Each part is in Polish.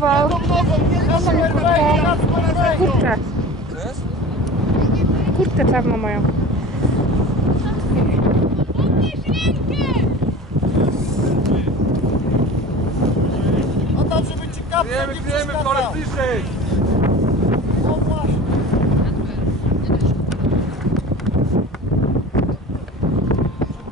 próbował. Kurczę. Kurczę czarno mają. Oddam, żeby ci kapnął, nie Wiemy, wiemy, kolej!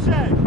Sashay!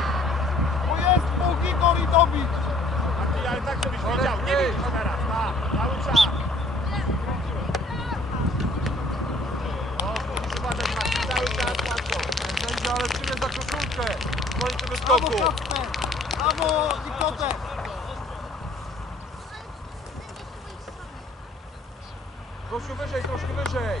Gościu wyżej, troszkę wyżej.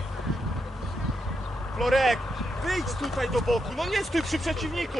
Florek, wyjdź tutaj do boku, no nie stój przy przeciwniku.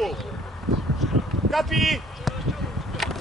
Kapi,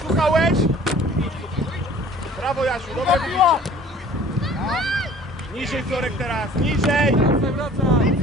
słuchałeś? Brawo Jasiu, dobre było. Niżej Florek teraz, niżej. Wracaj, wracaj.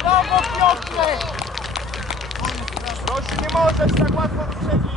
Brawo Piotrze! Rosi nie możesz tak łatwo przyszedł.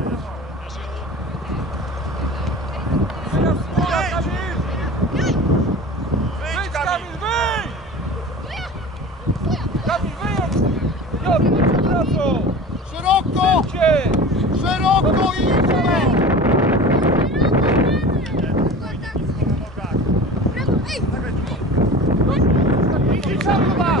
Dobra,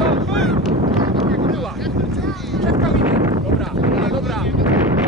dobra.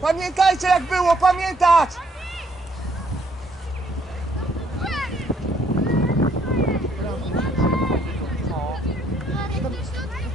Pamiętajcie jak było, pamiętać!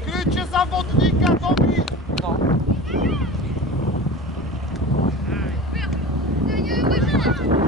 Krycie zawodnika, Tomi! No.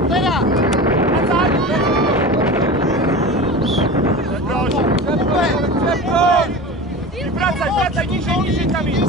Teraz! Wracaj! Proszę. Szybko! I wracaj, wracaj, niżej, niżej Kamil! Nie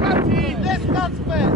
Mati, jest Kacper!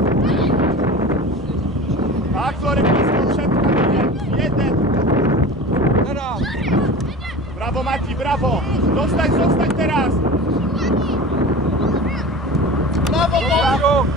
Florek, blisko przed Kamilem. Jeden. Teraz! Brawo Mati, brawo! Zostań, zostań teraz! Brawo! Gościu!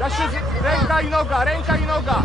Ja się... Ręka i noga, ręka i noga!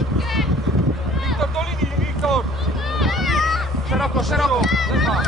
Wiktor do linii, Wiktor! Szeroko, szeroko! Lewa!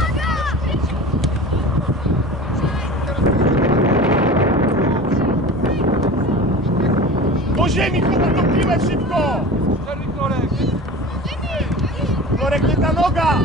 Do ziemi, Kuba, tą piłę szybko! Florek! Florek, nie ta noga!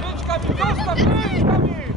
Wyjdź Kamil, zostaw, wyjdź Kamil!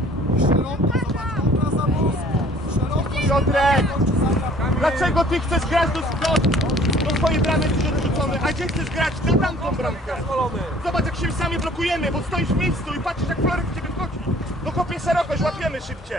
Piotrek! Dlaczego ty chcesz grać do, do, do swojej bramy jesteś odrzucony, a gdzie chcesz grać na tamtą bramkę? Zobacz jak się sami blokujemy, bo stoisz w miejscu i patrzysz jak Florek w ciebie wchodzi. No kopię szerokość, łapiemy szybciej.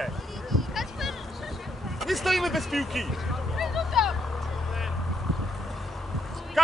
Nie stoimy bez piłki.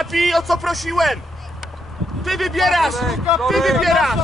Kapi, o co prosiłem? Ty wybierasz! Ty wybierasz!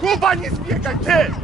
Kuba, nie zbiegaj, ty!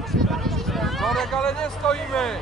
Florek, ale nie stoimy!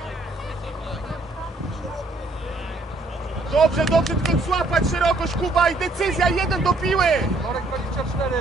Dobrze, dobrze, tylko złapać szerokość, Kuba i decyzja, jeden do piły! Florek 24!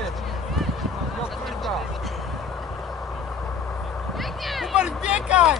Piotr Kuba, zbiegaj!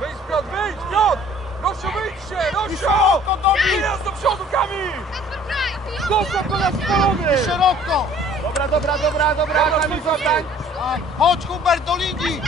Wyjdź Piotr, wyjdź Piotr! I Rosiu! szeroko, Dominik! Teraz do przodu Kamil! Zostaw go na I spalony! szeroko! Dobra, dobra, dobra, dobra, Dobra, Kamil, zostań! Chodź, Hubert, do linii!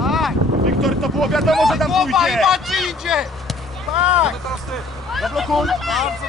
Tak! Wiktor, to było wiadomo, że tam pójdzie! Macie idzie! Tak! Teraz ty!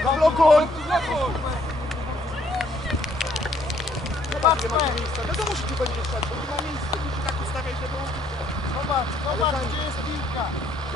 Zablokuj! Zobacz, nie ma miejsca. Wiadomo, że tu będzie szedł, bo nie ma miejsca. Musi tak ustawiać, żeby... Zobacz, zobacz, gdzie jest piłka.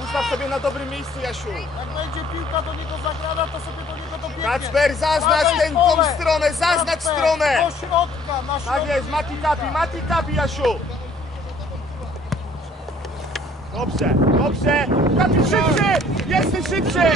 Ustaw sobie na dobrym miejscu, Jasiu. Jak będzie piłka do niego zagrana, to sobie do niego dobiegnie. Kacper, zaznacz tę tą pole. stronę, zaznacz Kacper, stronę! Do środka, na środek. Tak jest, Mati Kapi, Mati Kapi, Jasiu! Dobrze, dobrze! Kapi szybszy! Jesteś szybszy!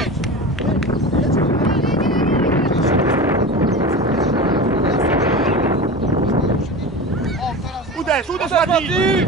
Uderz, uderz Mati!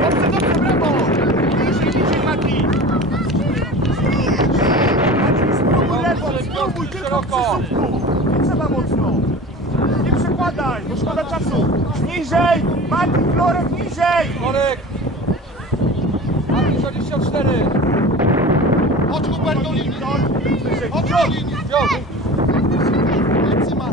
Dobrze, dobrze, brawo! Niżej, niżej Mati! Mati, spróbuj lewą, spróbuj tylko! Nie trzeba mocno! Nie przekładaj, bo szkoda czasu! Niżej! Mati, Florek, niżej! Florek! Mati 24! Chodź Hubert do linii! Chodź do linii! Piotr!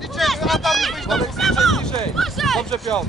Liczę, za tam wyjść do Florek niżej, niżej! Dobrze Piotr!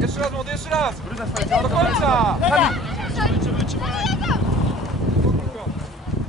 Jeszcze raz młody, jeszcze raz! Do końca!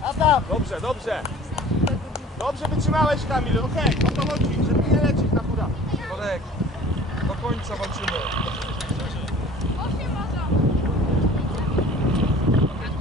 Adam, Dobrze, dobrze! Dobrze wytrzymałeś Kamil, okej, o to chodzi, żeby nie lecieć na góra. Florek! Do końca walczymy!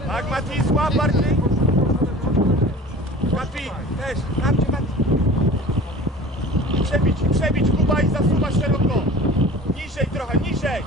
Tak Mati, złap bardziej! Mati, też, tam przebić, Kuba i zasuwa szeroko! Niżej trochę, niżej!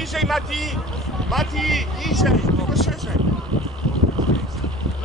Niżej Mati! Mati, niżej, tylko szerzej!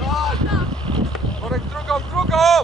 No, Florek drugą, drugą!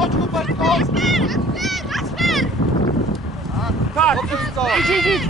Chodź Hubert, chodź! Asper! Tak! Idź, idź, idź!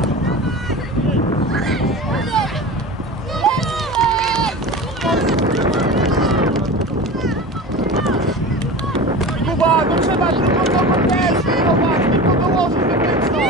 Kuba, no trzeba tylko kogo też próbować, tylko dołożyć do tego!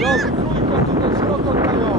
Dobrze, trójko tutaj środek dają!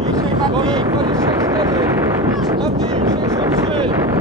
Dzisiaj na dół, 24! Na dół, 63!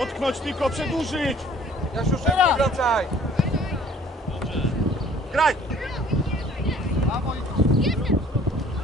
Dotknąć tylko, przedłużyć. Jasiu, szybko wracaj. Graj.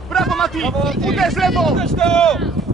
Brawo, Mati. Brawo, Mati. Uderz lewo. Uderz to.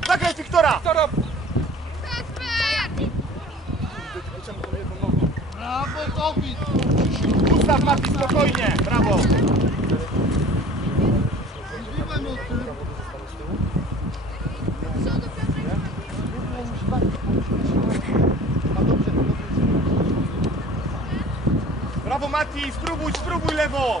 Brawo Mati, spróbuj, spróbuj lewo!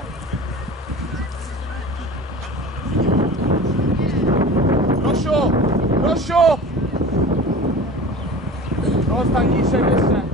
Rosiu! Rosiu! Zostań niżej jeszcze!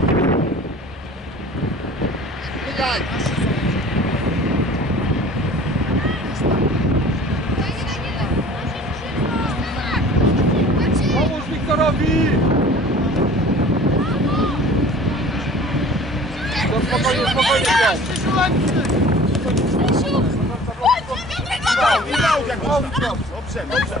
Jak Dobrze, dobrze.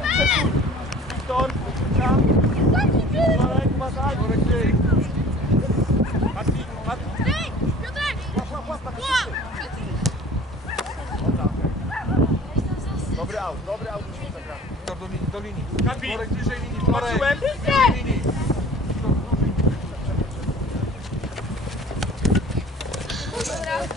Wiktor, tam. Marek, uważaj. Marek, ty. Mati, Mati. Dobry aut, dobry aut. musimy zagrać. Wiktor, do linii, do linii. Kapi. Florek bliżej linii. Zobaczyłem. Bliżej linii.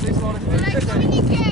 Ty, Florek, ty, czekaj. Bliżej.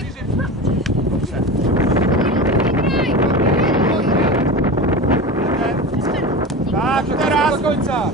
Tak, Do teraz. końca.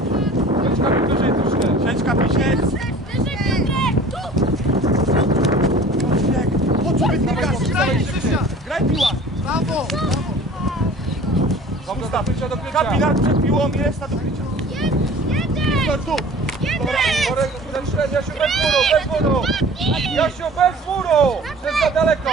Weź kamień wyżej troszkę. Siedź kapisiek. Po co wytykasz? Graj, graj piła. Brawo! Dobra, do Kapitan przed piłą i reszta do krycia. Wiktor, tu. Florek, ten średni, Jasiu, bez muru, bez muru. Jasiu, bez muru. Jest za daleko.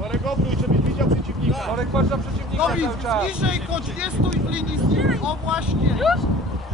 Marek, obróć, żebyś widział przeciwnika. Florek, patrz na przeciwnika Nowicz, cały czas. bliżej chodź, nie stój w linii z nim. O właśnie!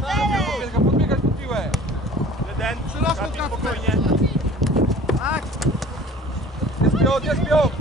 Podbiegać, podbiegać pod piłę. Jeden. Kacper. spokojnie. Tak! Jest Piotr, jest Piotr.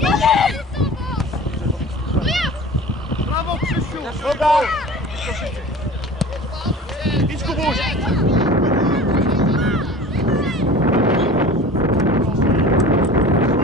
Brawo Noga. Idź Kubuś.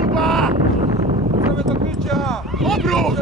Kuba. Chcemy do krycia. Obrót.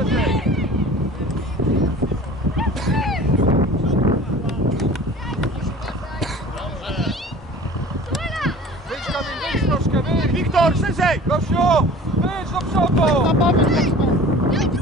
Wyjdź kamień, wyjdź troszkę, wyjdź. Wiktor, szerzej. Gosiu, wyjdź do przodu. Zabawy Kacper!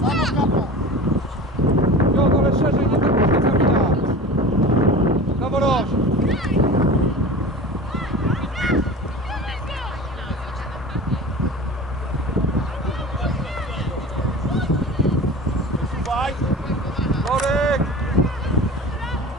Brawo Kacper! Piotr, ale szerzej, nie tak do Kamila. Brawo, Roż. Słuchaj. Florek.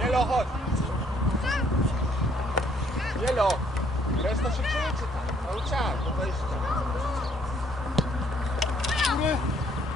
Jelo, chodź. Jelo. Reszta się przyuczy tam. Cały czas. Do wejścia.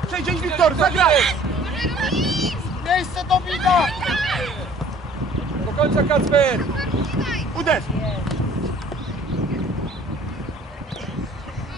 Przejdź, Wiktor, zagraj. Miejsce do bida! Do końca Kacper. Uderz.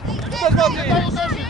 Uderz mocniej. Daj uderzyć!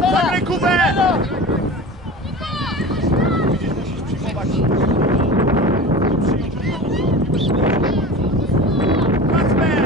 Zagraj Kubę. Widzisz, musisz przyjmować. Kacper.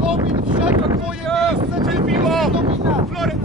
Nowicz, wszedł w twoje miejsce! Czyli piło. Do bida! Flory.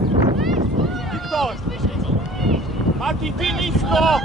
Wiktor. Mati, ty nisko.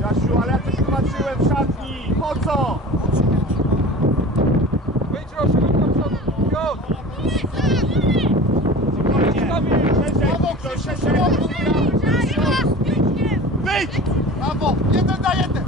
Jasiu, ale ja cię tłumaczyłem w szatni. Po co? Wyjdź Roż, wyjdź do przodu. Piotr. Wyjdź. Brawo! Jeden na jeden!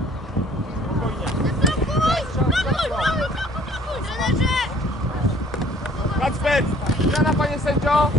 Kacper. Zmiana, panie sędzio.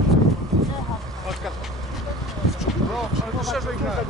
Ale tu szerzej graj.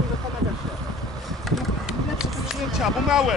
Lepsze przyjęcia, bo małe.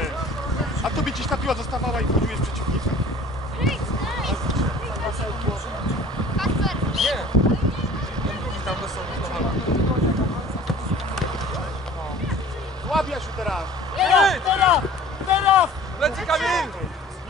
A tobie gdzieś ta piła zostawała i wchodziłeś przeciwnika. Nie. Ten drugi tam dostał do hala. Złap Jasiu teraz. Ej! Teraz! Teraz! Lecę Kamil.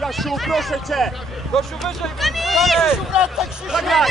Jasiu, proszę cię. Gosiu, wyżej. Florek. Wracaj Krzysiu! Zagraj.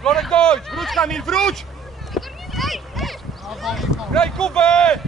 Florek, dojdź. Wróć Kamil, wróć. Graj Kubę.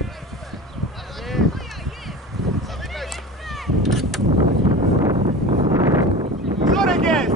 Florek jest.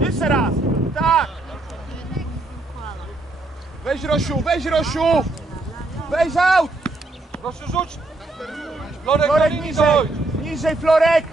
Jeszcze raz. Tak. Weź Rosiu, weź Rosiu. Weź out. Proszę rzuć. Florek, Florek niżej. Niżej Florek.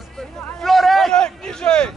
Florek. Florek, niżej.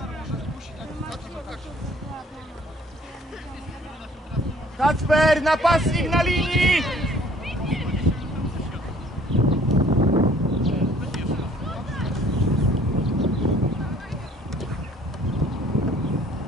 Kacper, napastnik na linii.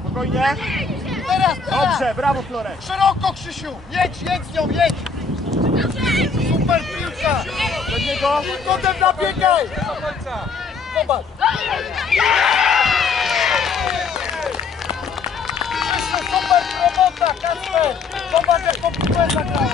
Spokojnie. Teraz, teraz! Dobrze, brawo Florek. Szeroko, Krzysiu! Jedź, jedź z nią, jedź! Super piłka! Do niego. Potem nabiegaj! Do końca. Zobacz! Krzysiu, super robota, Kasper! Zobacz, jaką piłkę zagrałeś!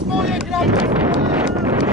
Swoje gramy!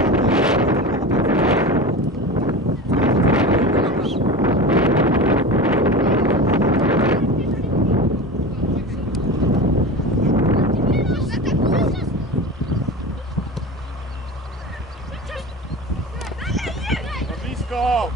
No blisko.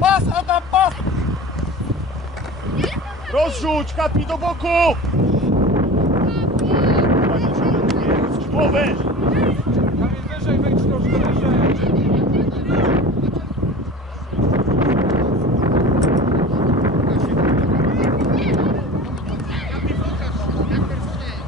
Pas, Adam, pas! Rozrzuć, kapi do boku. Głowy. Kamil, wyżej wyjdź troszkę wyżej.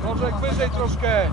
Rożek, wyżej troszkę.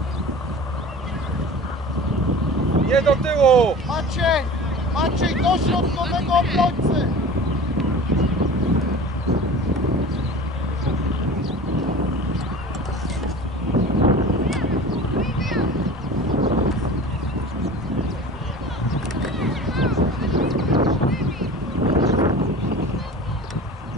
Nie do tyłu. Maciej! Maciej, do środkowego obrońcy!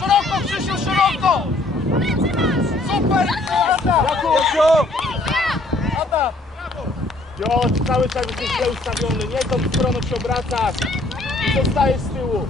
Szeroko, Krzysiu, szeroko! Super! Adam! Jasiu! Adam! Piotr, cały czas jesteś źle ustawiony. Nie tą się obracasz. I zostajesz z tyłu.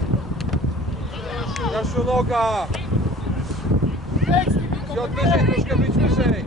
Jasiu, noga. Leć z nimi, Piotr, wyżej troszkę, wyjdź wyżej.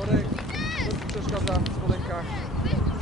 Korek, przeszkadza w spodenkach?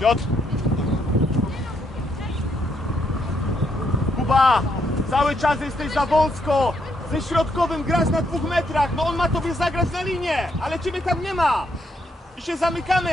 Piotr. Kuba, cały czas jesteś za wąsko. Ze środkowym grasz na dwóch metrach. No on ma tobie zagrać na linię, ale ciebie tam nie ma. I się zamykamy.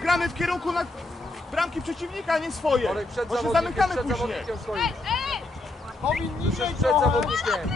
Gramy w kierunku na bramki przeciwnika, a nie swoje. Przed Bo się zawodnikiem, zamykamy przed później. zawodnikiem swoim. Powin niżej Przed trochę. zawodnikiem.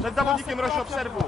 Przed zawodnikiem Rosio obserwuj.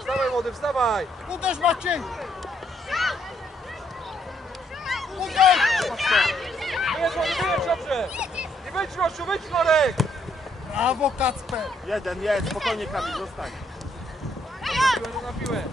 Wstawaj młody, wstawaj. Uderz Maciej! Uderz! Wyjedź, młody, wyjedź dobrze. I wyjdź, Rosiu, wyjdź, Korek. Brawo Kacper! Jeden jest, spokojnie Kamil, zostań. Na piłę.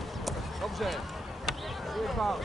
Dobrze. Jest faul.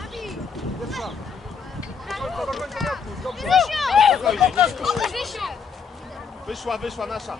Do końca, do końca, dobrze. Wyszła, wyszła nasza.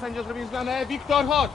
Sędzia zrobił zmianę. Wiktor, chodź.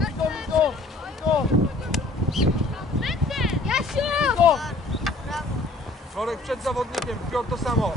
Idą, idą, idą, Jasiu! idą! Korek przed zawodnikiem, Piotr to samo.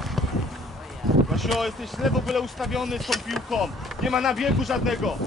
Rosio, jesteś źle w ogóle ustawiony z tą piłką. Nie ma nabiegu żadnego.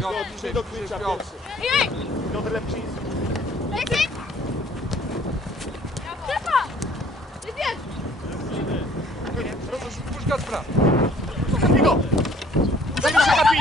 Piotr, do krycia pierwszy. Piotr Lepczyński. Spokojnie, Rozusz, Puść Kacpra. Kapi go! Zajmij się Kapi!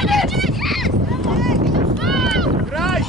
Graj!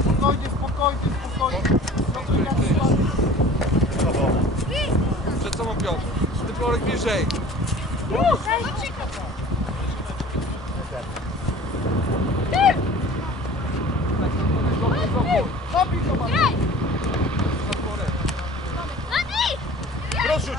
Spokojnie, spokojnie, spokojnie. Przed sobą Piotr. Ty Korek bliżej. Zabij go, Maciej! Korek. Rozrzuć!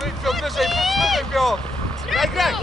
Wyjdź Piotr wyżej, wyjdź wyżej Piotr. Graj, graj!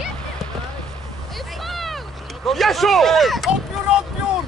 Dobrze, Jasiu! wyżej. Odbiór, odbiór!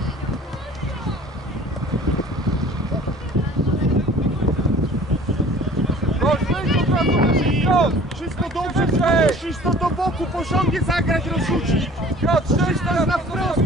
Chodź, wyjdź od razu wyżej, Piotr. Wszystko dobrze, tylko musisz to do boku porządnie zagrać, rozrzucić. Piotr, teraz na wprost.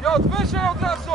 Piotr, wyżej od razu.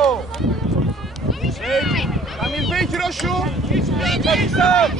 Kamil, wyjdź, Rosiu! Chodź sam.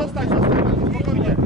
Zostań, zostań, zostań, spokojnie.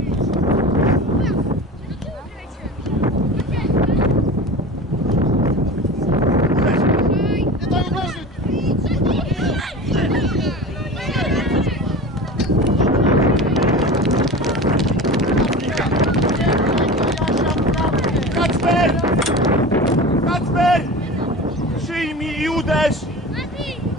Nie daj uderzyć!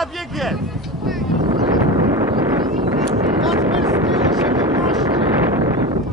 zmiana biegiem! Kacper z tyłu 17.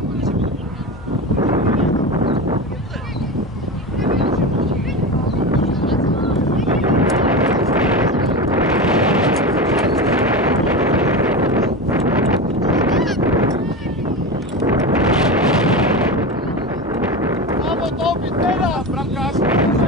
Brawo Tobi, teraz! Bramkarz!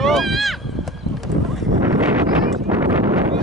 No.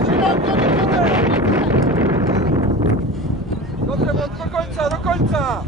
Trzymaj go do góry! Dobrze, bo do końca, do końca!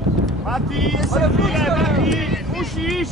Mati, jeszcze Ale chwilę, wróć teraz. Mati! Musisz!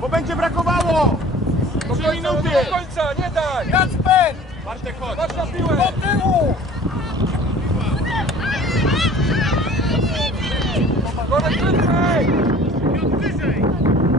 Bo będzie brakowało! Do Trzy końca, minuty! do końca, nie daj! Kacper! Bartek, chodź! Patrz na piłę! Do tyłu! Gorek, wyżej!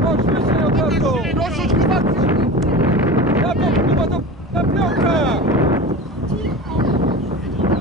Chodź, wyżej od razu! Rozrzuć Kuba! Na bok, Kuba, do, na piątkę!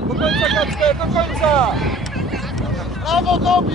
Do Kacper, do końca! Brawo Tobi!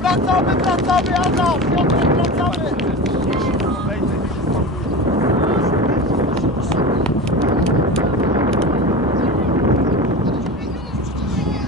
Wracamy, wracamy Adam! Piotrek, wracamy!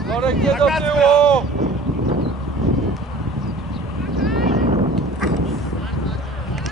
Gorek, nie do tyłu!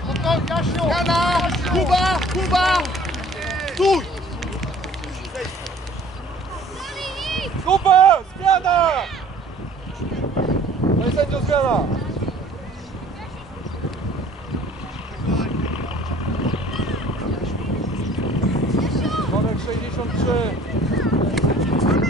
Spokojnie, Jasiu! Kuba! Kuba! Stój! Kuba, zmiana! No i sędzio zmiana! Gorek 63.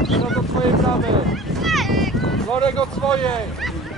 Teraz od swojej bramy. Gorek od swojej.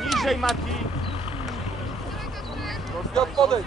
Niżej, Mati! Piotr podejdź.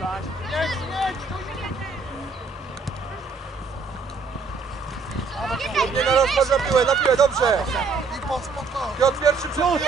Jedź, jedź! Nie na rozpad na piłę, na piłę, dobrze. I po spokojnie. Piotr pierwszy przed piłą.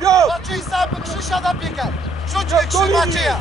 Piotr! Maciej sam, Krzysia na biegę! Rzuć linii. Macieja!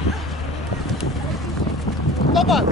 Zobacz!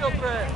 Piotrek!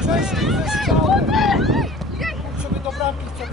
Przeszli, przeszli! Żeby do bramki chcemy!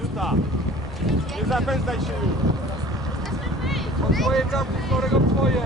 Rzuta! Nie zapędzaj się już! Od swojej bramki, Gorek od swojej.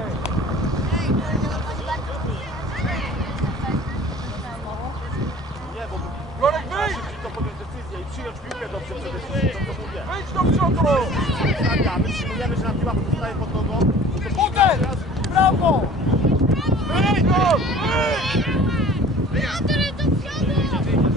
Nie, bo Gorek wyjdź! to podjąć decyzję i przyjąć piłkę dobrze przede wszystkim, to co mówię. Wyjdź do przodu! Stawia, my przyjmujemy, że na piła pozostaje pod nogą. Uder! Brawo! Wyjdź go! Wyjdź!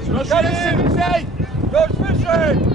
Prosimy wyżej! Chodź wyżej!